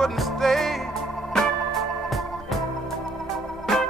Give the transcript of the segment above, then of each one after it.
wouldn't stay.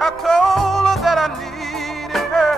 I told her that I needed her,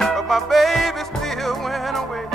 but my baby still went away.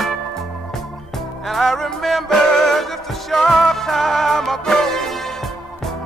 And I remember just a short time ago,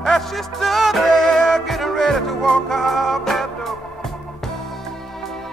as she stood there getting ready to walk out that door.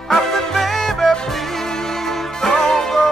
I said, baby, please don't go.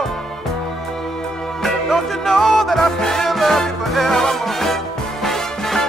Don't you know I still love you?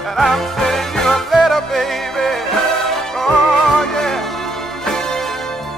And I'm sending you a letter, baby. Oh, yeah.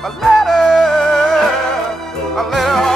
A letter. A letter.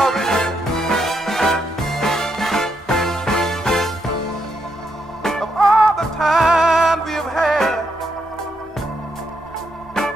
Of all the times we've had,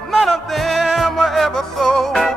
none of them were ever so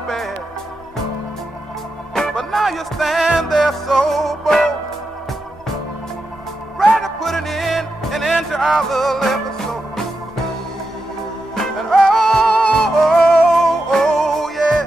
bad. But now you stand there so bold, And oh, oh, oh, yeah.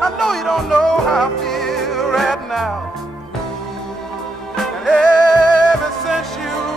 I know you don't know how I feel right now. And ever since you've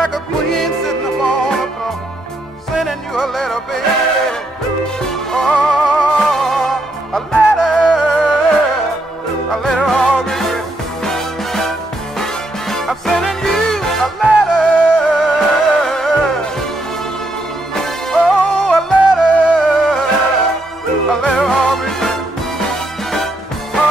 like a queen sitting up on a throne, sending you a letter, baby.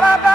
Da da